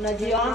Bună ziua!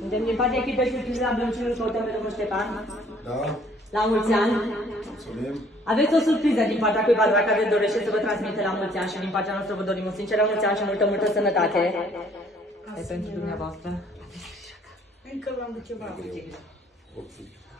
Suntem din partea echipei surprize la Blânciul căutăm pe domnul Ștefan. Da, La mulți ani! mulțumim. Aveți o surpriză din partea cuiva drag care dorește să vă transmite la mulți ani și din partea noastră vă dorim o sinceră mulți ani și multă, multă sănătate. E pentru dumneavoastră. Încă l-am de ceva.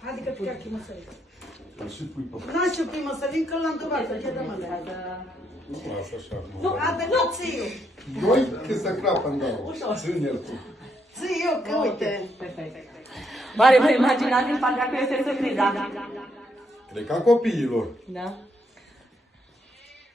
Adică pe chiar chimăsăric. Și pui pe N-a ce primă să vin că l-am dobat, să ce dăm Nu lasă așa. Nu, adă, nu ții eu. Noi că să crapă în două. Ușor. Ține-l tu. Ții eu, că uite. Perfect. Oare vă imaginați din partea că este surpriza? Cred ca copiilor. Da?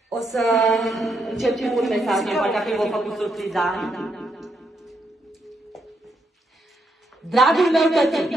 O să încep cu un mesaj din partea că v-a făcut surpriza. Dragul meu tătic,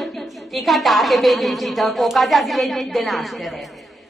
fica ta te felicită cu ocazia zilei de naștere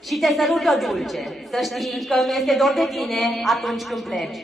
și te sărută dulce, să știi că mi este dor de tine atunci când pleci.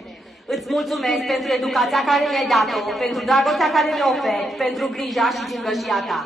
Îți mulțumesc pentru educația care mi-ai dat-o, pentru dragostea care mi-o oferi, pentru grija și gingășia ta.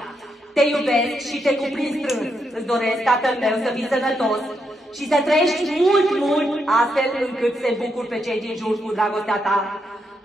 Te iubesc și te cuprind strâns. Îți doresc, tatăl meu, să fii sănătos și să trăiești mult, mult, astfel încât să bucur pe cei din jur cu dragostea ta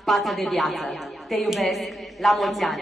față de viață. Te iubesc, la mulți ani.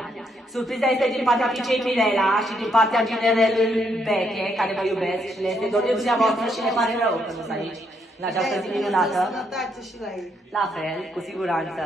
Surpriza este din partea fiicei Mirela și din partea generalului Beche, care vă iubesc și le este dor de dumneavoastră și le pare rău că nu sunt aici, în această zi minunată. Sănătate și la ei. La fel, cu siguranță.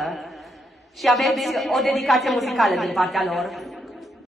Și aveți o dedicație muzicală din partea lor.